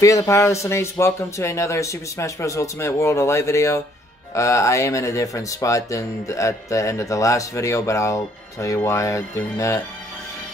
Fear the Power of the Snakes, welcome to another Super Smash Bros. Ultimate World of Light video. Uh, I am in a different spot than at the end of the last video, but I'll tell you why I'm doing that.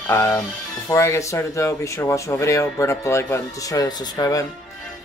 Um, before I get started though, be sure to watch the whole video, burn up the like button, destroy the subscribe button,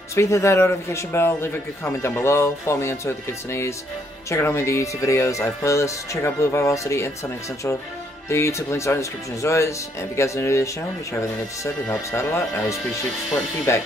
speak to that notification bell, leave a good comment down below, follow me on Twitter, the Kids check out all my YouTube videos, I have playlists, check out Blue Vivacity and Sonic Central. The YouTube links are in the description as always, and if you guys are new to this channel, be sure everything I just said, it helps out a lot, I always appreciate support and feedback.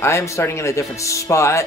I am starting in a different spot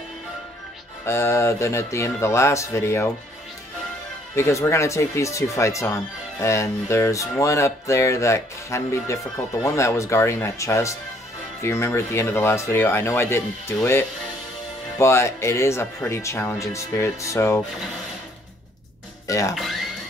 uh, than at the end of the last video because we're going to take these two fights on. And there's one up there that can be difficult. The one that was guarding that chest, if you remember at the end of the last video, I know I didn't do it, but it is a pretty challenging spirit, so yeah.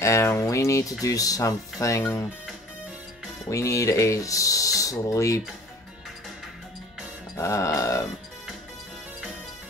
And we need to do something. We need a sleep um,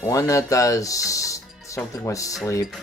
one that does something with sleep.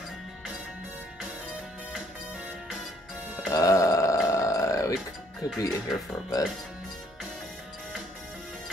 Uh, we could be here for a bit.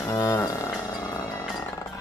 Uh,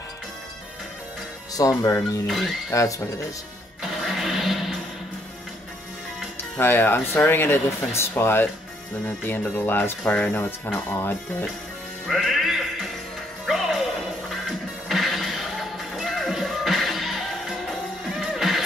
slumber immunity. That's what it is. Hi, uh, I'm starting at a different spot than at the end of the last part. I know it's kind of odd, but... Ready?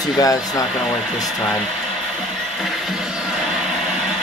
Too bad it's not gonna work this time.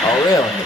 Oh, really?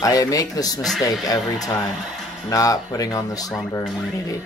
I make this mistake every time. Not putting on the slumber immunity.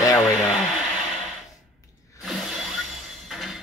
There we go.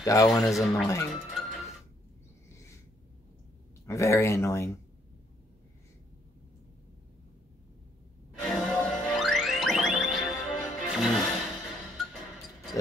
That one is annoying. Very annoying.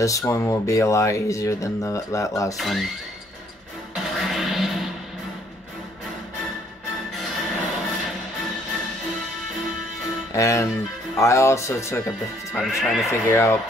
This one will be a lot easier than the, that last one. And I also took a bit of time trying to figure out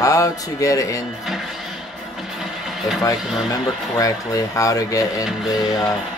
how to get in, if I can remember correctly, how to get in the, uh,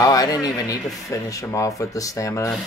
Wow, I didn't even need to finish him off with the stamina.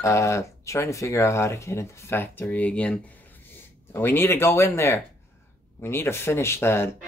Uh, trying to figure out how to get in the factory again. We need to go in there. We need to finish that.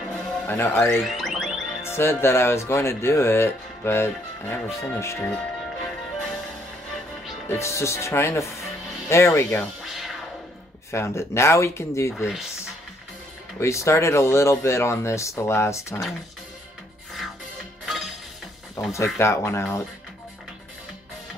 I know I said that I was going to do it, but I never finished it. It's just trying to... there we go. We found it. Now we can do this. We started a little bit on this the last time. Don't take that one out.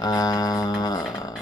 Uh,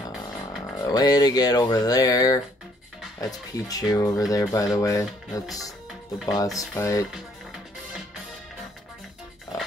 way to get over there. That's Pichu over there, by the way. That's the boss fight. Uh,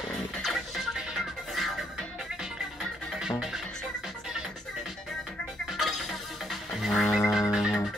uh,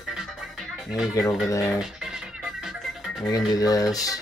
maybe get over there. We can do this.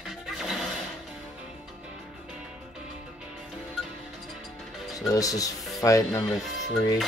So this is fight number three.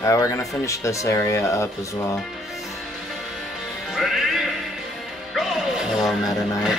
Uh, we're gonna finish this area up as well. Ready? Go! Hello, Meta Knight.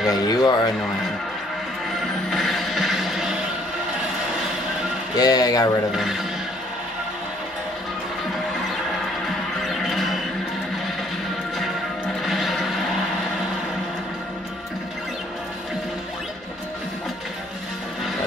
Okay, you are annoying. Yeah, I got rid of him.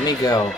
Me go.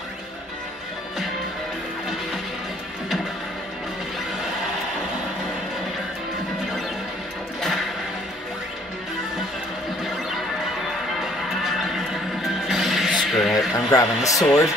Screw it, I'm grabbing the sword.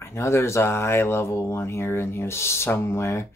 I know there's a high level one here in here somewhere.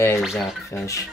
a Zapfish.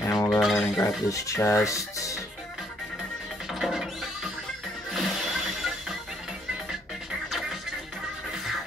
And we'll go ahead and grab these chests.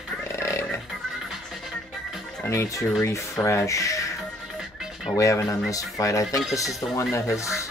Okay. I need to refresh. Oh, we haven't done this fight. I think this is the one that has...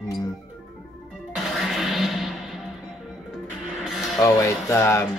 Hmm. Oh, wait, um...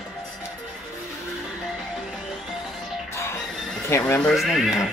can't remember his name now.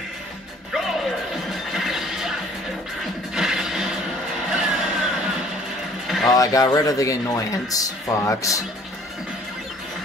Oh, I got rid of the annoyance, Fox.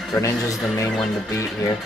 Greninja's the main one to beat here.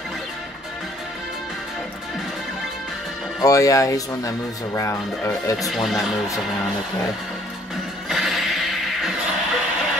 Oh yeah, he's one that moves around. Uh, it's one that moves around, okay.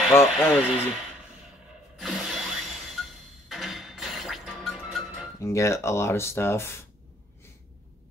Well, that was easy. And get a lot of stuff.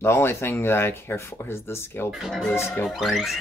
The only thing that I care for is the skill the skill points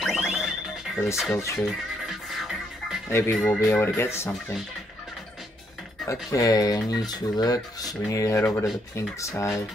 for the skill tree. Maybe we'll be able to get something. Okay, I need to look, so we need to head over to the pink side.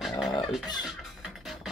Uh, oops.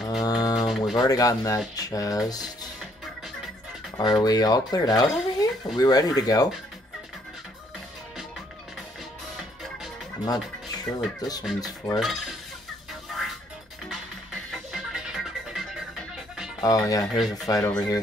Um, we've already gotten that chest. Are we all cleared out over here? Are we ready to go? I'm not sure what this one's for. Oh yeah, here's a fight over here.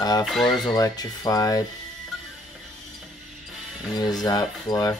Uh, floor is electrified. Use that floor.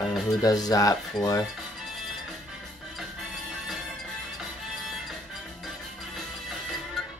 Uh, who does that floor?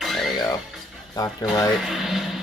There we go. Dr. Light.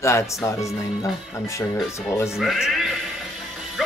That's not his name though. I'm sure it's what wasn't. Ready? Go!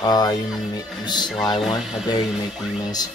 Ah, you, you sly one. How dare you make me miss.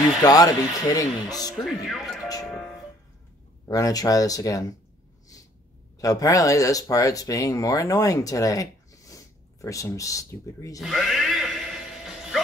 You've got to be kidding me. Screw you, Pikachu. We're gonna try this again. So apparently this part's being more annoying today. For some stupid reason. Ready? Go!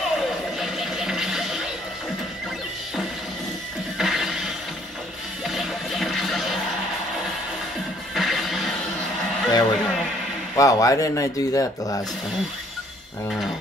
There we go. Wow, why didn't I do that the last time? I don't know.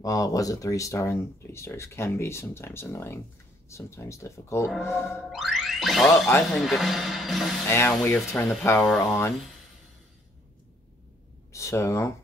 Well, it was a three star, and three stars can be sometimes annoying, sometimes difficult. Oh, I think. It, and we have turned the power on. So.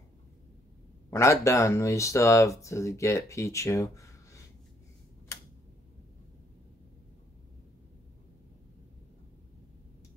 We're not done. We still have to get Pichu.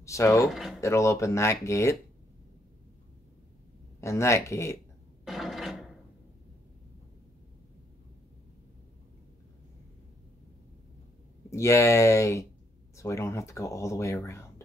So, it'll open that gate. And that gate. Yay! So we don't have to go all the way around.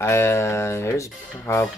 Uh, here's prob.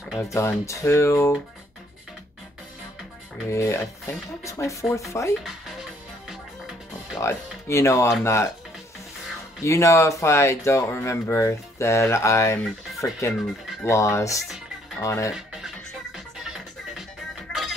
So I've done two. Three. I think that was my fourth fight. Oh God. You know I'm not. You know if I don't remember that I'm freaking lost on it.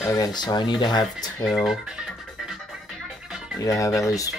Okay, so I need to have two. I need to have at least.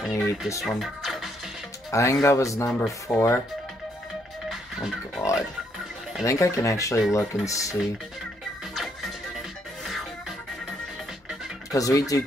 I need this one. I think that was number four. Oh god. I think I can actually look and see. Because we do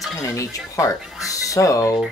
10 in each part. So.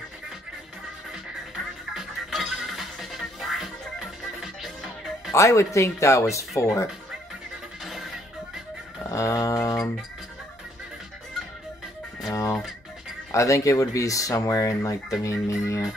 I would think that was four. Um. No. I think it would be somewhere in like the main menu.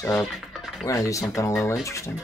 So we're gonna do something a little interesting.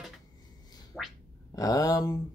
Um.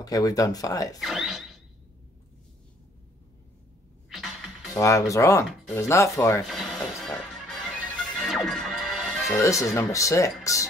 Okay, we've done five. So I was wrong. It was not four. That was five. So this is number six.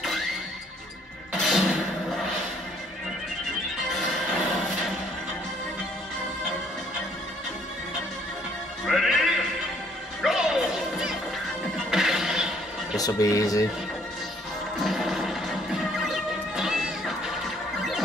Will be easy.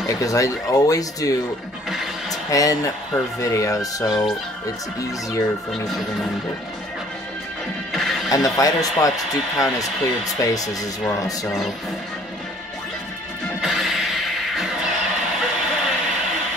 Because I always do 10 per video, so it's easier for me to remember. And the fighter spots do count as cleared spaces as well, so...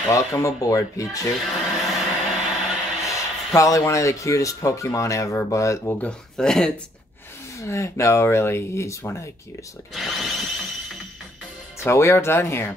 Welcome aboard, Pichu. Probably one of the cutest Pokemon ever, but we'll go with it. No, really, he's one of the cutest looking So we are done here.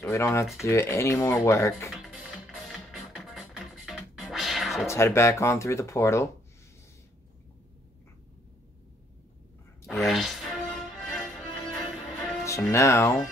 So we don't have to do any more work. So let's head back on through the portal. Yeah. So now,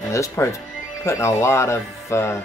and this part's putting a lot of uh,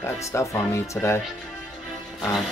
bad stuff on me today. Um,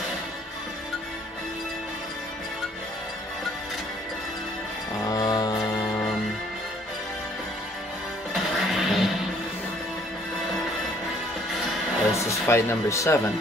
fight number seven.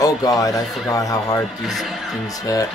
Oh god, I forgot how hard these things hit.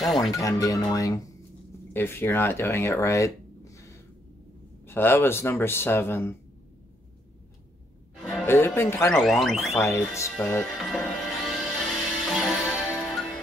That one can be annoying if you're not doing it right. So that was number seven. It had been kind of long fights, but...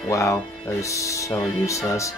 Wow, that is so useless.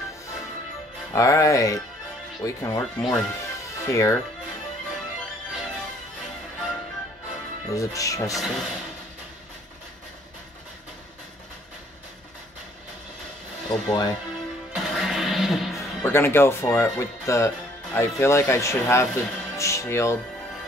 Alright, we can work more here. There's a chest there. Oh boy. We're gonna go for it with the... I feel like I should have the shield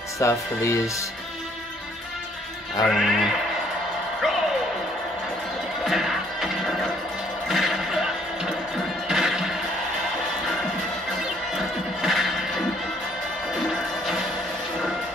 stuff for these. I don't know.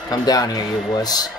Come down here, you wuss.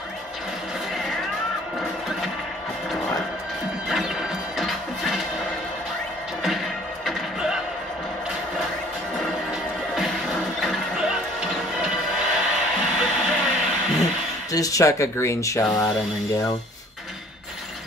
Just chuck a green shell at him and go.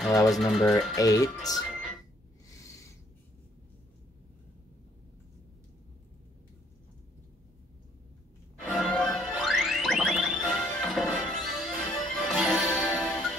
Well, that was number eight.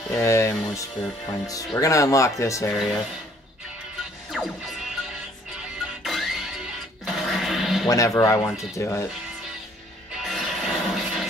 Yay, more spirit points. We're gonna unlock this area. Whenever I want to do it.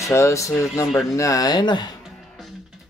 So this is number nine.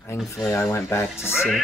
Thankfully, I went back to see.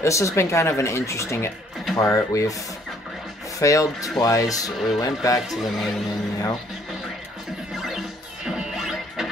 This has been kind of an interesting part. We've failed twice. We went back to the main menu.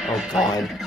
Oh god.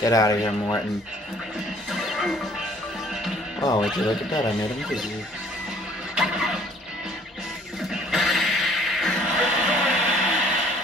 Get out of here, Morton. Oh, would you look at that? I made him dizzy.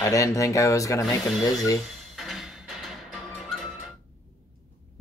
I didn't think I was gonna make him dizzy.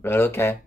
But okay.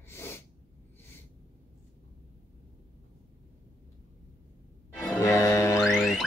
Yay.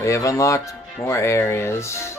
We have unlocked more areas.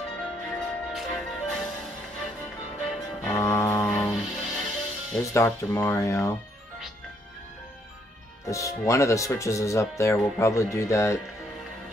There's Dr. Mario. This one of the switches is up there. We'll probably do that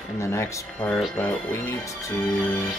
in the next part, but we need to do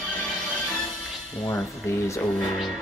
more of these. Oh,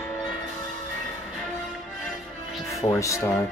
four star.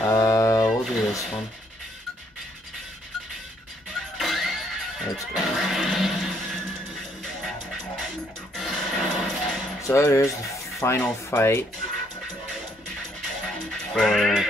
Uh, we'll do this one. Let's go. So here's the final fight for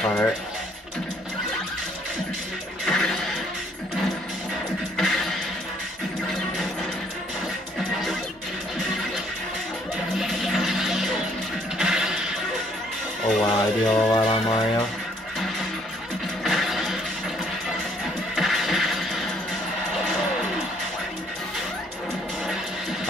part. Oh wow, I deal a lot on Mario.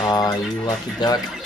Ah, you lucky duck.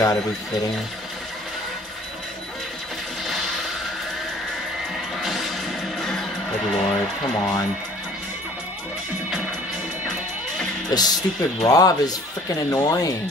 Gotta be kidding. Good lord, come on. This stupid R.O.B. is freaking annoying.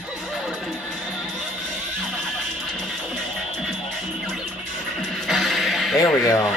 There we go.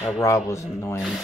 That R.O.B. was annoying.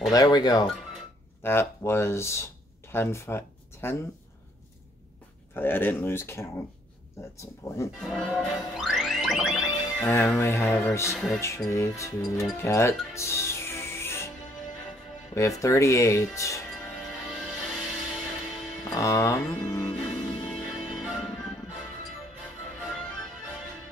Well, there we go. That was 10, 10? I didn't lose count at some point. And we have our tree to look at. We have 38. Um.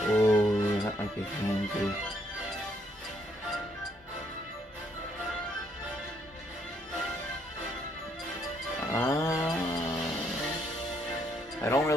Oh, that might be handy.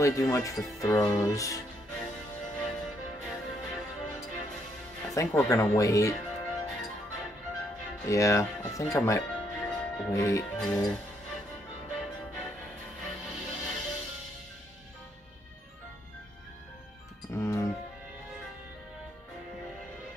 Really do much for throws. I think we're gonna wait. Yeah, I think I might wait here. Mm.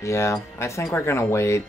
Yeah, I think we're gonna wait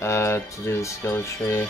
uh, to do the skill tree.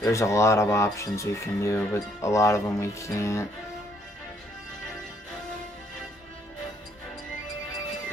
There's a lot of options we can do, but a lot of them we can't.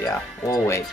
Yeah, we'll wait.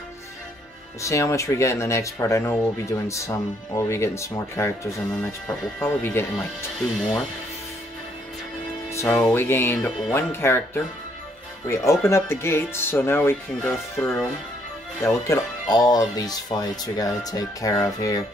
We'll see how much we get in the next part. I know we'll be doing some, we'll be getting some more characters in the next part. We'll probably be getting like two more. So we gained one character. We open up the gates, so now we can go through. Yeah, look at all of these fights we gotta take care of here.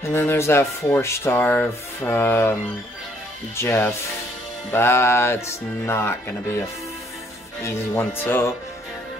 And then there's that four star of um, Jeff. That's not gonna be a easy one. So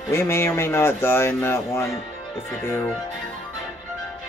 we may or may not die in that one. If we do,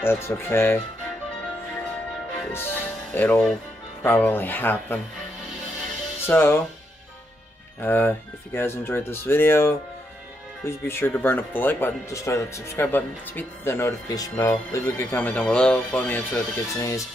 that's okay. It'll probably happen. So, uh, if you guys enjoyed this video, please be sure to burn up the like button, destroy that subscribe button, speed the notification bell, leave a good comment down below, follow me on Twitter Good Sonaze.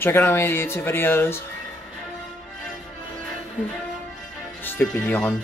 Check out my YouTube videos. Stupid yawn.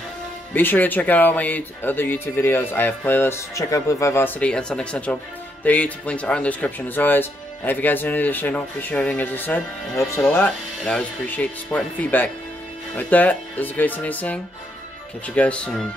Be sure to check out all my other YouTube videos. I have playlists. Check out Blue Vivacity and Sonic Central. Their YouTube links are in the description as always. And if you guys are new to this channel, be sure everything as I said. It helps out a lot, and I always appreciate the support and feedback. With that, this is Great Sonaze. Catch you guys soon.